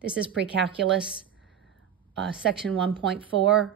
This is pre-calculus, uh, section 1.4,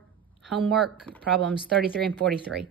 homework, problems 33 and 43.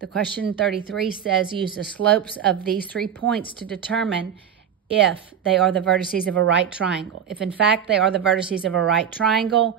The question 33 says use the slopes of these three points to determine if they are the vertices of a right triangle. If in fact they are the vertices of a right triangle,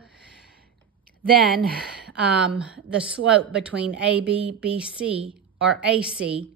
then um, the slope between AB, BC, or AC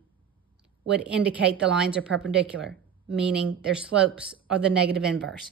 would indicate the lines are perpendicular, meaning their slopes are the negative inverse.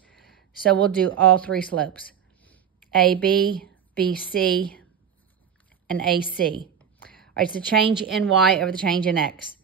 So we'll do all three slopes, AB, BC, and AC. All right, so change in Y over the change in X.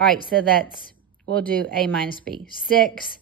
All right, so that's, we'll do A minus B. 6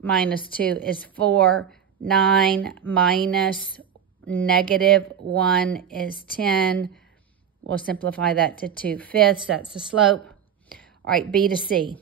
minus 2 is 4. 9 minus negative 1 is 10. We'll simplify that to 2 fifths. That's the slope. All right, B to C.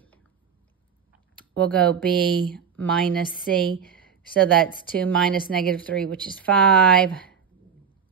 We'll go B minus C. So that's 2 minus negative 3, which is 5.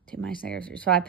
2 minus negative 3 is 5.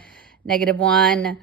Negative 1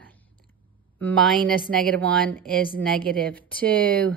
minus negative 1 is negative 2.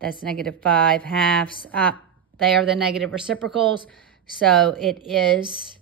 That's negative 5 halves. Uh, they are the negative reciprocals. So it is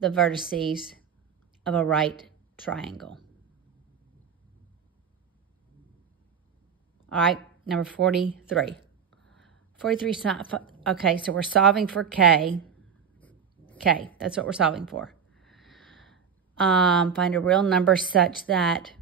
the vertices of a right triangle. All right, number 43. 43, okay, so we're solving for K. K, that's what we're solving for. Um, find a real number such that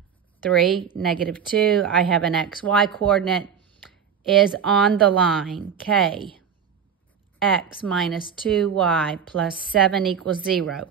3, negative 2, I have an xy coordinate, is on the line K, x minus 2y plus 7 equals 0.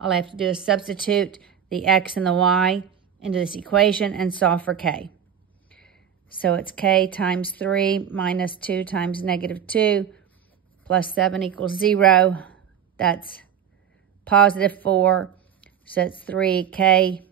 All I have to do is substitute the x and the y into this equation and solve for k. So it's k times 3 minus 2 times negative 2 plus 7 equals 0. That's positive 4. So it's 3k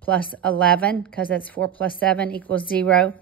plus 11 because that's 4 plus 7 equals 0.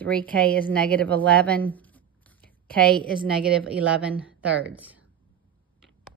3k is negative 11. k is negative 11 thirds.